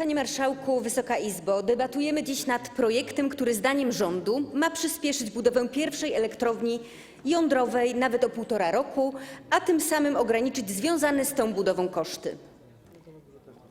Panie Marszałku, Wysoka Izbo, debatujemy dziś nad projektem, który zdaniem rządu ma przyspieszyć budowę pierwszej elektrowni jądrowej nawet o półtora roku, a tym samym ograniczyć związane z tą budową koszty.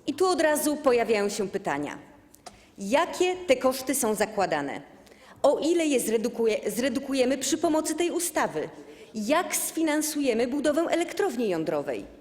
I tu od razu pojawiają się pytania. Jakie te koszty są zakładane? O ile je zredukuje, zredukujemy przy pomocy tej ustawy? Jak sfinansujemy budowę elektrowni jądrowej?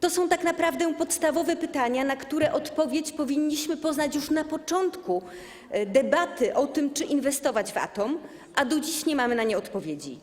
To są tak naprawdę podstawowe pytania, na które odpowiedź powinniśmy poznać już na początku e, debaty o tym, czy inwestować w atom, a do dziś nie mamy na nie odpowiedzi.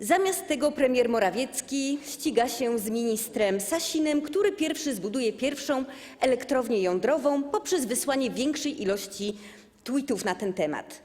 Zamiast tego premier Morawiecki ściga się z ministrem Sasinem, który pierwszy zbuduje pierwszą elektrownię jądrową poprzez wysłanie większej ilości tweetów na ten temat.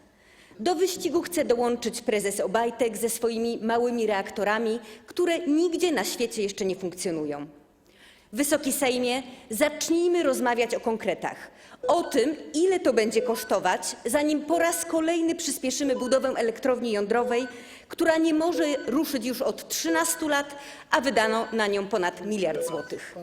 Do wyścigu chce dołączyć prezes Obajtek ze swoimi małymi reaktorami, które nigdzie na świecie jeszcze nie funkcjonują. Wysoki Sejmie, zacznijmy rozmawiać o konkretach. O tym, ile to będzie kosztować, zanim po raz kolejny przyspieszymy budowę elektrowni jądrowej, która nie może ruszyć już od 13 lat, a wydano na nią ponad miliard złotych.